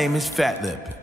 My name is Fatlip,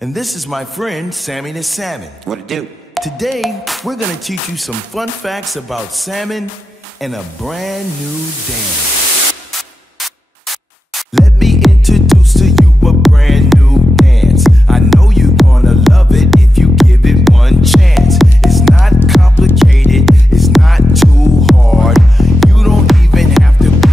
and this is my friend Sammy the Salmon. What it do? Today, we're gonna teach you some fun facts about salmon and a brand new dance.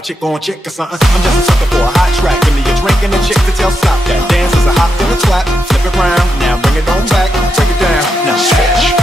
A chick on chick or something. I'm just a sucker for a hot track. Give me a drink and a chick to tell stop that. Dance is a hot to the clap. Flip it round, now bring it on back. Take it down, now stretch.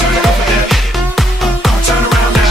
Turn it over there. Turn around now.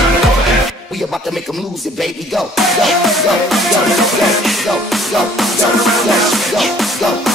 Turn it over there. We about to make them lose it, baby. Go, go, go, go, go, go, go, go, go, go, go,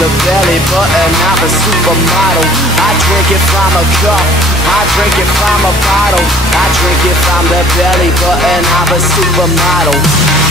the belly button of a supermodel. I drink it from a cup, I drink it from a bottle. I drink it from the belly button of a supermodel.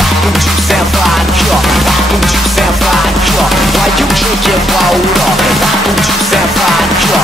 Apple juice and vodka, apple juice and vodka. Why you drinking water? Apple juice and vodka,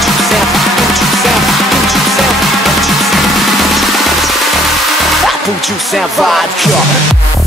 juice and apple juice and apple juice and apple juice and vodka.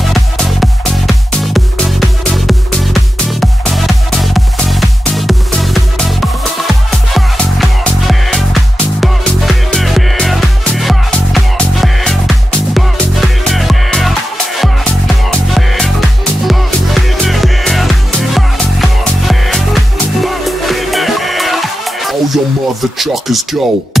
Mother truckers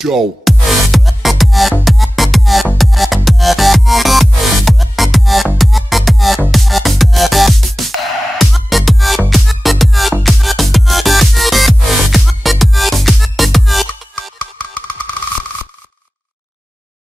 Tchau.